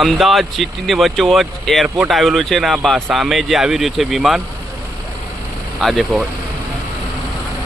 અમદાવાદ સિટીની વચ્ચોવચ એરપોર્ટ આવેલું છે ને આ સામે જે આવી રહ્યું છે વિમાન, આ દેખો.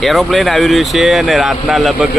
એરોપ્લેન આવી રહ્યું છે અને રાતના લગભગ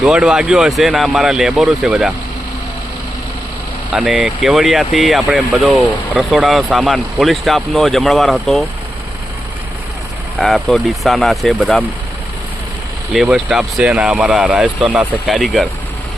દોઢ વાગ્યો હશે ને આ મારા લેબરો છે બધા. અને કેવડિયાથી આપણે બધો રસોડાનો સામાન, પોલીસ સ્ટાફનો જમણવાર હતો. આ તો ડીસાના છે બધા લેબર સ્ટાફ છે અને અમારા રાજસ્થાનના છે કારીગર.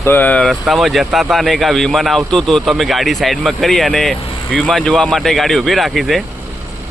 તો રસ્તામાં જતા હતા ને એક આ વિમાન આવતું હતું, તો અમે ગાડી સાઈડમાં કરી અને વિમાન જોવા માટે ગાડી ઊભી રાખી છે.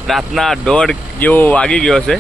રાતના દોઢ જેવો વાગી ગયો છે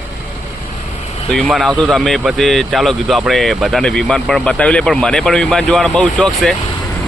તો વિમાન આવતું હતું, અમે પછી ચાલો કીધું આપણે બધાને વિમાન પણ બતાવી લઈએ, પણ મને પણ વિમાન જોવાનો બહુ શોખ છે.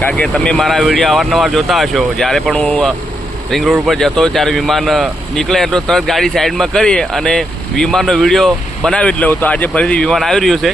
કારણ કે તમે મારા વીડિયો અવારનવાર જોતા હશો. જ્યારે પણ હું રિંગ રોડ ઉપર જતો ત્યારે વિમાન નીકળે તો તરત ગાડી સાઈડમાં કરી અને વિમાનનો વીડિયો બનાવી જ લઉં. તો આજે ફરીથી વિમાન આવી રહ્યું છે.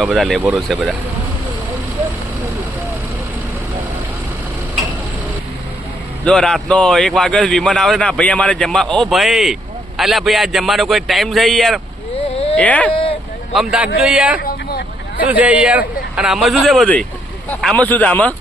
આ બધા લેબરો છે બધા. જો રાતનો એક વાગે વિમાન આવે ને ભાઈ અમારે જમવા ઓ ભાઈ અલ્યા ભાઈ આ જમવાનો કોઈ ટાઈમ છે યાર? એ આમ તાકજો યાર. શું છે યાર? અને આમાં શું છે બધું આમાં શું છે આમાં?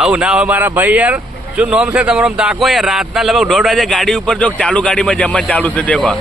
આવું ના હોય મારા ભાઈ યાર. શું નોમ છે તમારો? તાકો યાર. રાતના લગભગ દોઢ વાગે ગાડી ઉપર જો ચાલુ ગાડીમાં જમવાનું ચાલુ છે દેખો.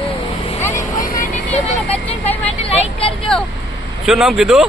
શું નામ કીધું?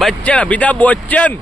બચ્ચન. અમિતાભ બોચ્ચન.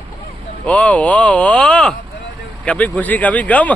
ઓ ઓ ઓ. કભી ખુશી, કભી ગમ?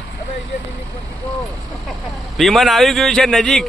વિમાન આવી ગયું છે નજીક.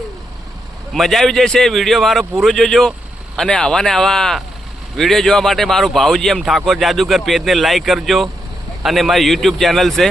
મજા આવી જશે. વીડિયો મારો પૂરો જોજો અને આવા ને આવા વીડિયો જોવા માટે મારું ભાવજી એમ ઠાકોર જાદુગર પેજને લાઈક કરજો અને મારી યુટ્યુબ ચેનલ છે.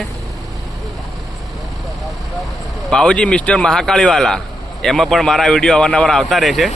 ભાવજી મિસ્ટર મહાકાળીવાલા. એમાં પણ મારા વીડિયો અવારનવાર આવતા રહેશે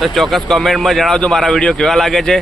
તો ચોક્કસ કોમેન્ટમાં જણાવજો મારા વીડિયો કેવા લાગે છે.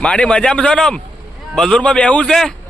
મારી મજામાં છો ને આમ? બલુરમાં બેહવું છે?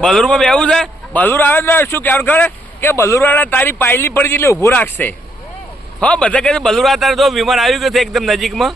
બલુરમાં બેવું છે? બલુર આવે તો શું કહેવાનું ખરે કે બલુરવાળા તારી પાયલી પડી એટલે ઊભું રાખશે. હો બધા કહે બલુરા તારે જો વિમાન આવી ગયું છે એકદમ નજીકમાં.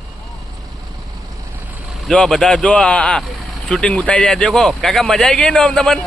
જો આ બધા જો આ શૂટિંગ ઉતારી રહ્યા દેખો. કાકા મજા આવી ગઈ ને આમ તમને?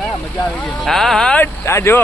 હા હા આ જો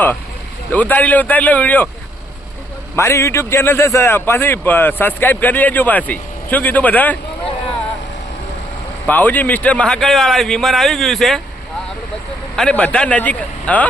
ઉતારી લે ઉતારી લે વીડિયો. મારી યુટ્યુબ ચેનલ છે પાછી સબસ્ક્રાઇબ કરી લેજો પાછી. શું કીધું બધા? ભાઉજી મિસ્ટર મહાકાળી વાળા વિમાન આવી ગયું છે. અને બધા નજીક, હા?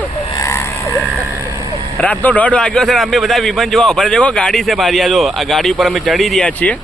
રાતનો દોઢ વાગ્યો છે અમે બધા વિમાન જોવા ઊભા દેખો ગાડી છે મારી આ જો. આ ગાડી ઉપર અમે ચડી રહ્યા છીએ.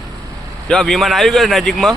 જો આ વિમાન આવી ગયું નજીકમાં.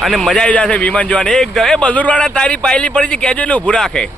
અને મજા આવી જશે વિમાન જોવાની. એકદમ, એ બલુરવાળા તારી પાયલી પડી છે, કેજો એટલે ઊભું રાખે.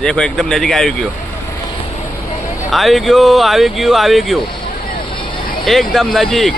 દેખો, એકદમ નજીક આવી ગયું. આવી ગયું આવી ગયું આવી ગયું. એકદમ નજીક.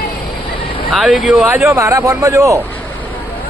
આવી ગયું. આ જો, મારા ફોનમાં જુઓ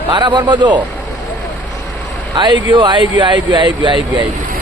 મારા ફોનમાં જુઓ આવી ગયું આવી ગયું આવી ગયું આવી ગયું આવી ગયું આવી ગયું.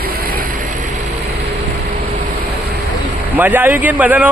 મજા આવી ગઈ ને બધાનો?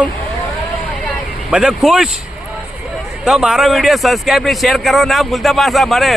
બધા ખુશ? તો મારો વીડિયો સબસ્ક્રાઈબ ને શેર કરો ના ભૂલતા પાછા મારે.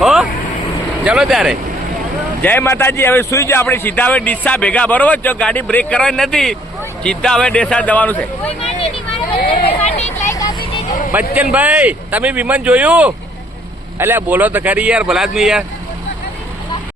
હો? ચલો ત્યારે. જય માતાજી હવે સુઈ જાઓ આપણે સીધા હવે ડીસા ભેગા બરોબર? જો ગાડી બ્રેક કરવાની નથી સીધા હવે ડેસા જવાનું છે. બચ્ચનભાઈ તમે વિમાન જોયું? અલ્યા બોલો તો ખરી યાર ભલાદમી યાર.